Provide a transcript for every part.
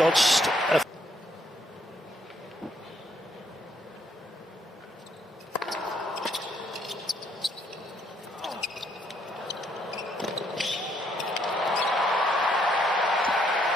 watched a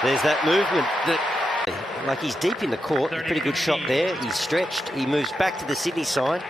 There's that movement that, like he's deep in the court. Pretty good shot there. He's stretched. He moves back to the Sydney side.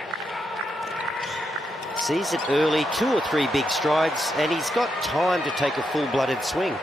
Sees it early, two or three big strides, and he's got time to take a full-blooded swing.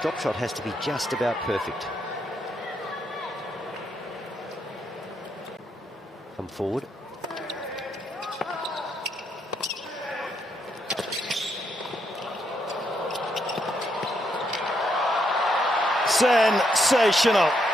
Drop shot has to be just about perfect. Come forward. sensational.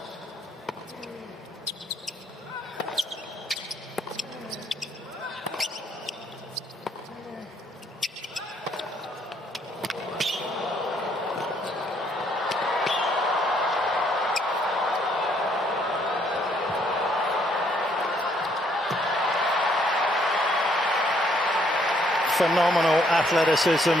Phenomenal athleticism.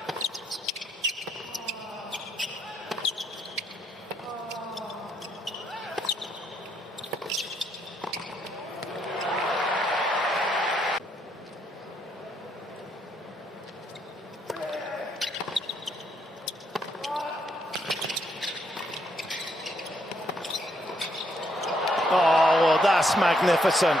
Oh, well, that's magnificent.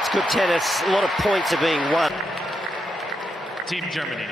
It's good tennis. A lot of points are being won. Team Germany.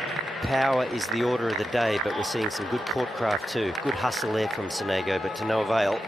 Power is the order of the day, but we're seeing some good court craft too. Good hustle there from Sonego, but to no avail.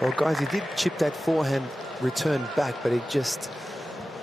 Well, guys, he did chip that forehand return back, but it just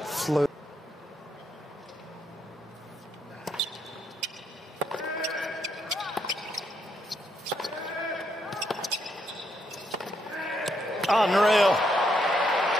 flowed. Unreal.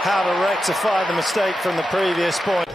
How to rectify the mistake from the previous point.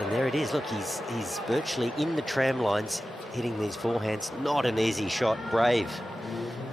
And there it is. Look, he's he's virtually in the tram lines, hitting these forehands. Not an easy shot. Brave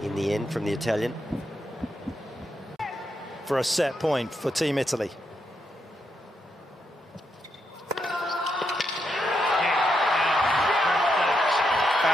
in the end from the Italian. For a set point for Team Italy. And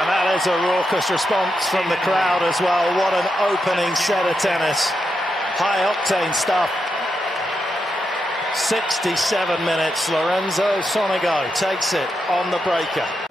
that is a raucous response from the crowd as well. What an opening set of tennis. High octane stuff. 67 minutes. Lorenzo Sonego takes it on the breaker.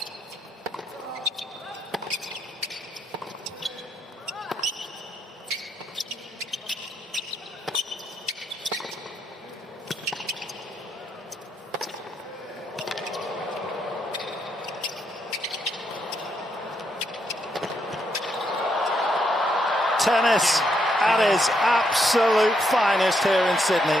Tennis at his absolute finest here in Sydney.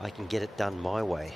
I can get it done my way.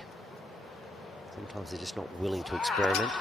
Sometimes they're just not willing to experiment.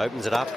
Opens it up.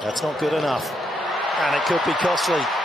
That's not good enough. And it could be costly.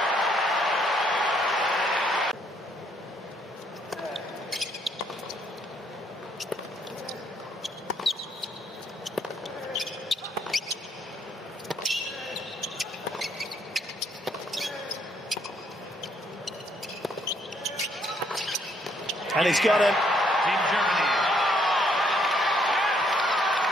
And he's got him. Team Germany.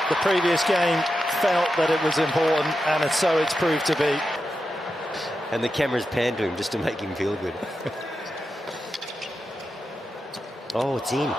The previous game felt that it was important, and so it's proved to be. And the camera's panned to him just to make him feel good. oh, it's in.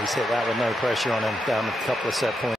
He's hit that with no pressure on him down a couple of set points.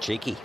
Cheeky.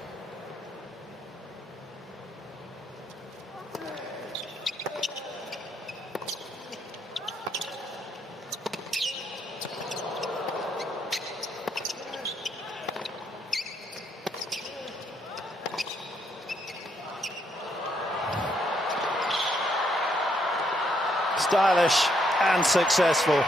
Stylish and successful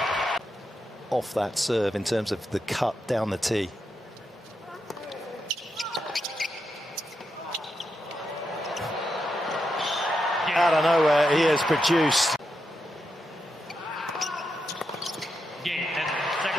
off that serve in terms of the cut down the tee. Out of nowhere, he has produced.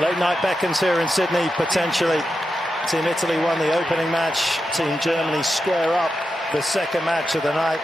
Late night beckons here in Sydney, potentially. Team Italy won the opening match. Team Germany square up the second match of the night.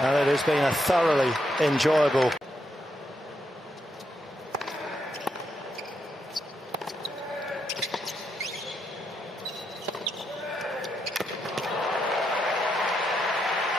And it has been a thoroughly enjoyable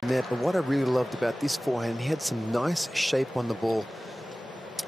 net. But what I really loved about this forehand, he had some nice shape on the ball.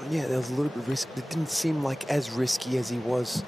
Yeah, there was a little bit risky. It didn't seem like as risky as he was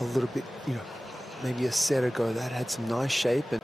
a little bit, you know, maybe a set ago. That had some nice shape. And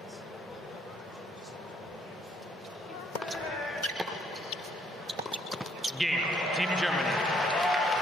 Game. Team Germany.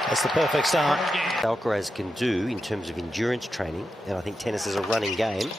That's the perfect start. Alcaraz can do in terms of endurance training, and I think tennis is a running game.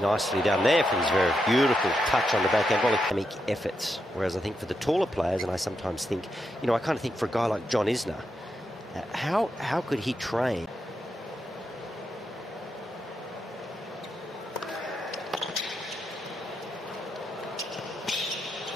Nicely done there from very Beautiful touch on the backhand volley. Dynamic efforts. Whereas I think for the taller players, and I sometimes think, you know, I kind of think for a guy like John Isner, uh, how how could he train?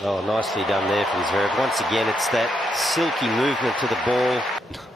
Oh, nicely done there from Zverev. Once again, it's that silky movement to the ball.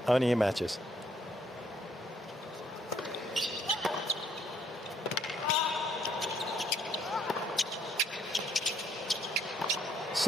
Only in matches.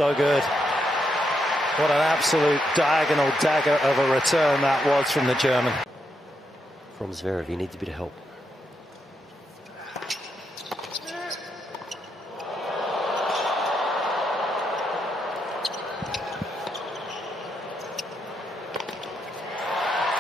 So good. What an absolute diagonal dagger of a return that was from the German. From Zverev, he needs a bit of help.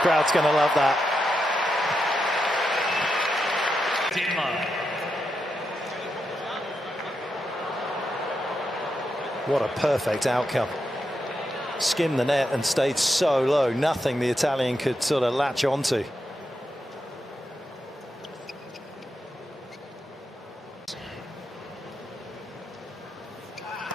Crowd's going to love that. Team Love. What a perfect outcome. Skimmed the net and stayed so low. Nothing the Italian could sort of latch onto.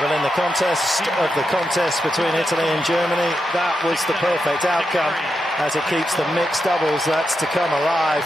Well, in the contest of the contest between Italy and Germany, that was the perfect outcome as it keeps the mixed doubles that's to come alive.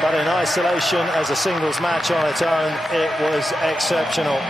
But in isolation, as a singles match on its own, it was exceptional.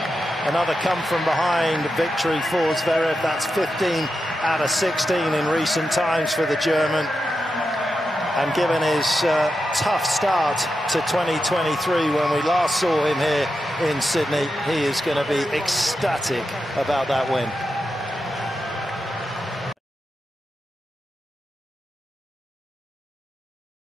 Another come from behind victory for Zverev. That's 15 out of 16 in recent times for the German. And given his uh, tough start to 2023 when we last saw him here in Sydney, he is going to be ecstatic about that win.